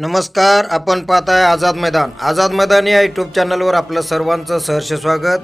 नमस्कार आपण पाहत आहे आझाद मैदान. आझाद मैदान या यूट्यूब चॅनलवर आपलं सर्वांचं सहर्ष स्वागत.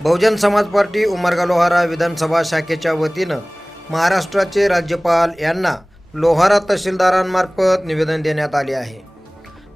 बहुजन समाज पार्टी उमरगा लोहारा विधानसभा शाखेच्या वतीनं महाराष्ट्राचे राज्यपाल यांना लोहारा तहसीलदारांमार्फत निवेदन देण्यात आले आहे.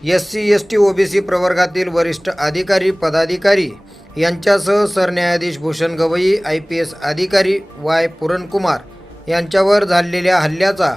S C S T OBC प्रवर्गातील वरिष्ठ अधिकारी पदाधिकारी यांच्यासह सरन्यायाधीश Bhushan Gavai I P S अधिकारी वाय पुरणकुमार यांच्यावर झालेल्या हल्ल्याचा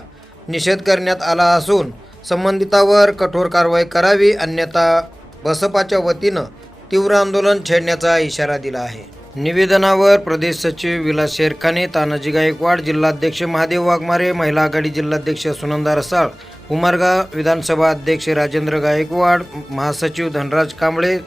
निषेध करण्यात आला असून संबंधितावर कठोर कारवाई करावी अन्यथा बसपाच्या वतीनं तीव्र आंदोलन छेडण्याचा इशारा दिला आहे. निवेदनावर प्रदेश सचिव विलास शेरखाने तानाजी गायकवाड जिल्हाध्यक्ष महादेव वाघमारे महिला आघाडी जिल्हाध्यक्ष सुनंदा रसाळ उमरगा विधानसभा अध्यक्ष राजेंद्र गायकवाड महासचिव धनराज कांबळे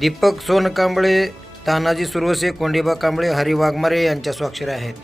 दीपक सोन कांबळे तानाजी सुरवसे कोंडीबा कांबळे हरी वाघमारे यांच्या स्वाक्षऱ्या आहेत.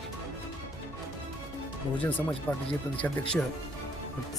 बहुजन समाज पार्टीचे प्रदेशाध्यक्ष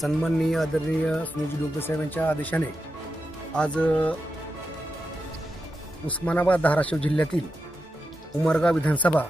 सन्माननीय आदरणीय सुनीलजी डोंगर आदेशाने आज उस्मानाबाद धाराशिव जिल्ह्यातील उमरगा विधानसभा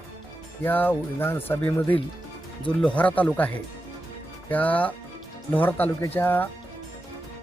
या विधानसभेमधील जो लोहारा तालुका आहे त्या लोहारा तालुक्याच्या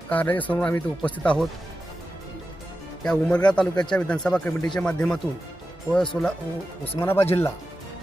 कार्यालयासमोर आम्ही इथे उपस्थित आहोत. त्या उमरगा तालुक्याच्या विधानसभा कमिटीच्या माध्यमातून व सोला उस्मानाबाद जिल्हा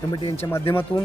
कमिटी यांच्या माध्यमातून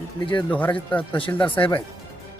इथले जे लोहाराचे त- तहसीलदार साहेब आहेत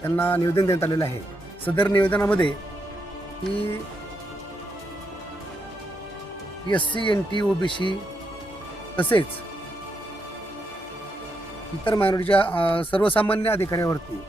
त्यांना निवेदन देण्यात आलेलं आहे. सदर निवेदनामध्ये की S C N T O B C तसेच इतर मायनॉरिटीच्या सर्वसामान्य अधिकाऱ्यावरती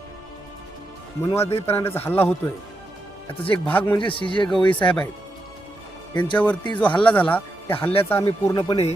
मनवादी प्राण्याचा हल्ला होतोय. त्याचाच एक भाग म्हणजे सी. जे. गवई साहेब आहेत. यांच्यावरती जो हल्ला झाला त्या हल्ल्याचा आम्ही पूर्णपणे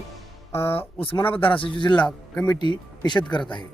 उस्मानाबाद धाराशिव जिल्हा कमिटी निषेध करत आहे.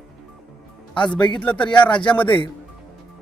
आज बघितलं तर या राज्यामध्ये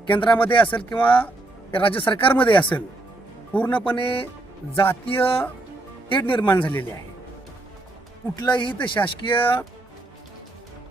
केंद्रामध्ये असेल किंवा राज्य सरकारमध्ये असेल पूर्णपणे जातीय तेढ निर्माण झालेली आहे. कुठलाही तर शासकीय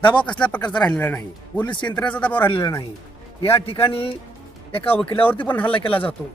दबाव कसल्या प्रकारचा राहिलेला नाही. पोलीस यंत्रणेचा दबाव राहिलेला नाही. या ठिकाणी एका वकिलावरती पण हल्ला केला जातो.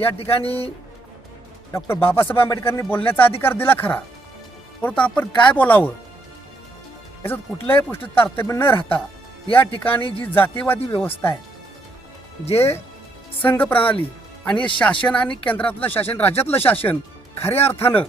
या ठिकाणी डॉक्टर बाबासाहेब आंबेडकरांनी बोलण्याचा अधिकार दिला खरा. परंतु आपण काय बोलावं? याच्यात कुठल्याही पृष्ठ तारतम्य न राहता या ठिकाणी जी जातीवादी व्यवस्था आहे जे संघ प्रणाली आणि शासन आणि केंद्रातलं शासन राज्यातलं शासन खऱ्या अर्थानं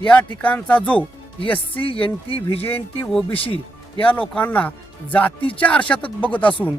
या ठिकाणचा जो S C N T V J N T OBC या लोकांना जातीच्या आरशातच बघत असून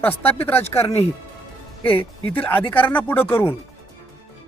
प्रस्थापित राजकारणी हे येथील अधिकाऱ्यांना पुढं करून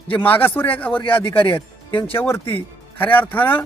जे मागासवर्गीय अधिकारी आहेत त्यांच्यावरती खऱ्या अर्थानं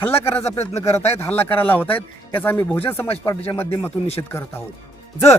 हल्ला करण्याचा प्रयत्न करत आहेत हल्ला करायला होत आहेत याचा आम्ही बहुजन समाज पार्टीच्या माध्यमातून निषेध करत आहोत. जर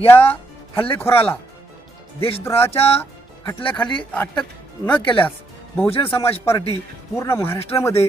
या हल्लेखोराला देशद्रोहाच्या खटल्याखाली अटक न केल्यास बहुजन समाज पार्टी पूर्ण महाराष्ट्रामध्ये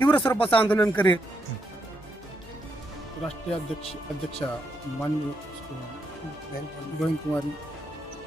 तीव्र स्वरूपाचं आंदोलन करेल. राष्ट्रीय अध्यक्ष अध्यक्षा मान्य गोविंदकुमारी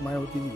मायावतीजी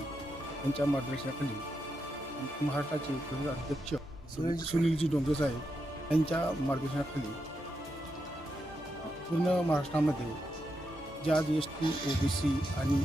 यांच्या मार्गदर्शनाखाली महाराष्ट्राचे अध्यक्ष सुनीलजी- सुनीलजी डोंगरे साहेब यांच्या मार्गदर्शनाखाली पूर्ण महाराष्ट्रामध्ये ज्या S T O B C आणि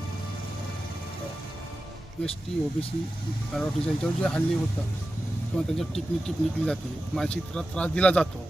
S T O B C मराठीच्या याच्यावर जे हल्ले होतात किंवा त्यांच्यावर टिकणी टिप्पणी केली जाते मानसिक त्रास त्रास दिला जातो.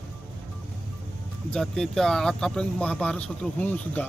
जाते त्या आतापर्यंत महाभारत स्वतंत्र होऊन सुद्धा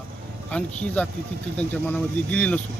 आणखी जाती तिथे त्यांच्या मनामधली गेली नसून.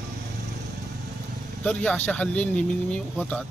तर हे असे हल्ले नेहमी नेहमी होतात.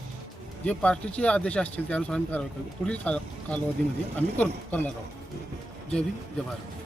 जे पार्टीचे आदेश असतील त्यानुसार आम्ही कारवाई करू पुढील काल कालावधीमध्ये आम्ही करू करणार आहोत. जय भीम जय भारत.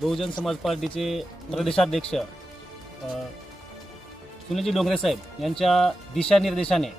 बहुजन समाज पार्टीचे प्रदेशाध्यक्ष सुनीलजी डोंगरे साहेब यांच्या दिशानिर्देशाने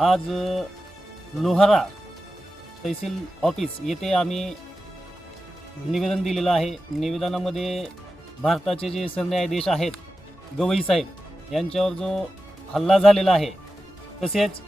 आज लोहारा तहसील ऑफिस येथे आम्ही निवेदन दिलेलं आहे. निवेदनामध्ये भारताचे जे सरन्यायाधीश आहेत गवई साहेब यांच्यावर जो हल्ला झालेला आहे तसेच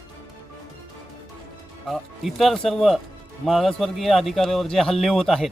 इतर सर्व मागासवर्गीय अधिकाऱ्यावर जे हल्ले होत आहेत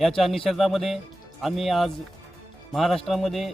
याच्या निषेधामध्ये आम्ही आज महाराष्ट्रामध्ये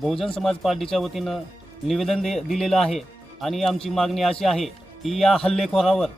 बहुजन समाज पार्टीच्या वतीनं निवेदन दे दिलेलं आहे. आणि आमची मागणी अशी आहे की या हल्लेखोरावर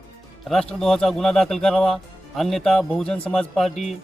राष्ट्रद्रोहाचा गुन्हा दाखल करावा. अन्यथा बहुजन समाज पार्टी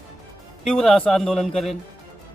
तीव्र असं आंदोलन करेन.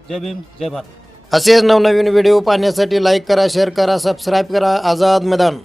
जय भीम जय भारत. असेच नवनवीन व्हिडिओ पाहण्यासाठी लाईक करा शेअर करा सबस्क्राईब करा. आझाद मैदान.